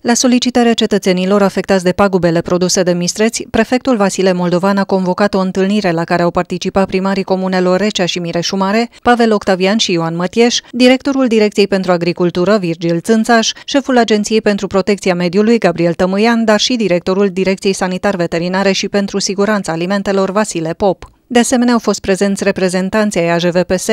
La solicitarea cetățenilor afectați de pagubele produse de mistreți, prefectul Vasile Moldovan a convocat o întâlnire la care au participat primarii comunelor Recea și Mireșumare, Pavel Octavian și Ioan Mătieș, directorul Direcției pentru Agricultură Virgil Țânțaș, șeful Agenției pentru Protecția Mediului Gabriel Tămâian, dar și directorul Direcției Sanitar-Veterinare și pentru Siguranța Alimentelor Vasile Pop. De asemenea, au fost prezenți reprezentanții ai AJVPS,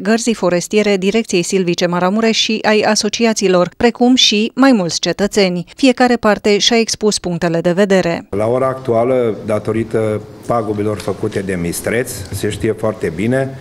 Gărzii Forestiere, Direcției Silvice Maramureș și ai asociațiilor, precum și mai mulți cetățeni. Fiecare parte și-a expus punctele de vedere. La ora actuală, datorită pagubilor făcute de mistreți, se știe foarte bine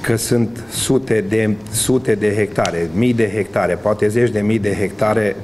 că sunt sute de, sute de hectare, mii de hectare, poate zeci de mii de hectare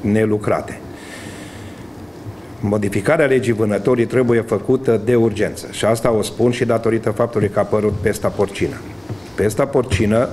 nelucrate. Modificarea legii vânătorii trebuie făcută de urgență și asta o spun și datorită faptului că a apărut pesta porcină. Pesta porcină,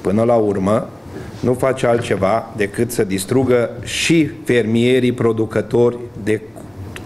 până la urmă, nu face altceva decât să distrugă și fermierii producători de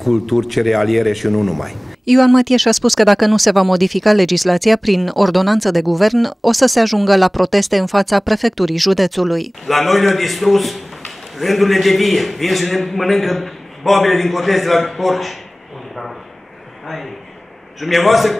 culturi cerealiere și nu numai. Ioan Matieș a spus că dacă nu se va modifica legislația prin ordonanță de guvern, o să se ajungă la proteste în fața prefecturii județului. La noi ne-au distrus rândurile de vie, vin și ne mănâncă babele din cotez de la porci. Și dumneavoastră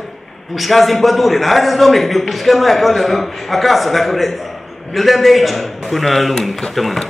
pușcați din pădure. Dar haideți, domnule, că vi pușcăm noi acolo, acasă, dacă vreți. Vi dăm de aici. Până luni, săptămână.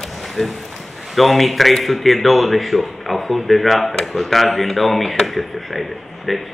2328 au fost deja recoltați din 2760. Deci,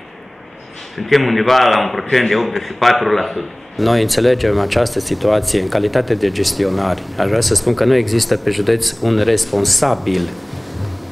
suntem undeva la un procent de 84%. Noi înțelegem această situație în calitate de gestionari. Aș vrea să spun că nu există pe județ un responsabil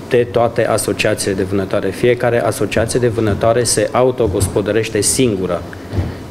de toate asociațiile de vânătoare. Fiecare asociație de vânătoare se autogospodărește singură.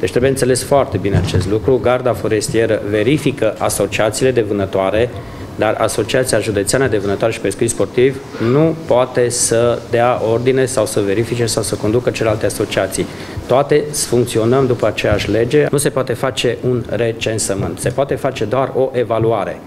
Deci trebuie înțeles foarte bine acest lucru. Garda forestieră verifică asociațiile de vânătoare, dar Asociația Județeană de Vânătoare și Pescuit Sportiv nu poate să dea ordine sau să verifice sau să conducă celelalte asociații. Toate funcționăm după aceeași lege. Nu se poate face un recensământ, se poate face doar o evaluare.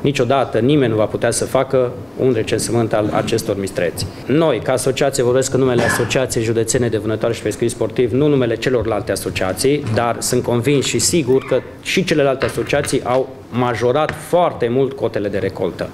Niciodată nimeni nu va putea să facă un recensământ al acestor mistreți. Noi, ca asociație, vorbesc în numele Asociației Județene de Vânătoare și Pescuit Sportiv, nu numele celorlalte asociații, dar sunt convins și sigur că și celelalte asociații au majorat foarte mult cotele de recoltă.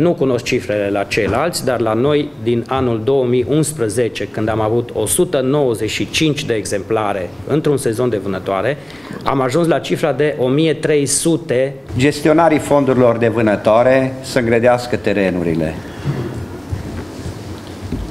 Nu cunosc cifrele la ceilalți, dar la noi din anul 2011, când am avut 195 de exemplare într-un sezon de vânătoare, am ajuns la cifra de 1300. Gestionarii fondurilor de vânătoare să îngrădească terenurile.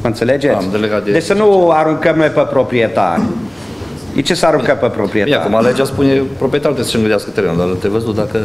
Înțelegeți? Am delegat de... Deci să nu aruncăm noi pe proprietari. E ce să aruncă pe proprietar? Bine, acum legea spune proprietarul trebuie să-și îngrădească terenul, dar trebuie văzut dacă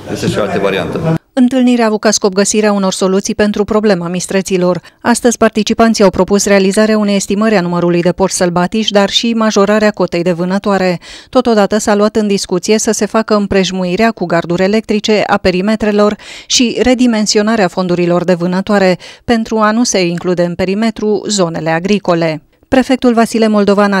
este și alte variante. Întâlnirea a avut ca scop găsirea unor soluții pentru problema mistreților. Astăzi, participanții au propus realizarea unei estimări a numărului de porci sălbatici, dar și majorarea cotei de vânătoare. Totodată s-a luat în discuție să se facă împrejmuirea cu garduri electrice a perimetrelor și redimensionarea fondurilor de vânătoare pentru a nu se include în perimetru zonele agricole. Prefectul Vasile Moldovan a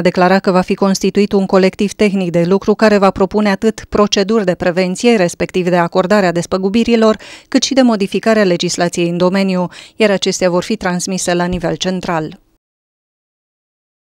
declarat că va fi constituit un colectiv tehnic de lucru care va propune atât proceduri de prevenție, respectiv de acordare a despăgubirilor, cât și de modificarea legislației în domeniu, iar acestea vor fi transmise la nivel central.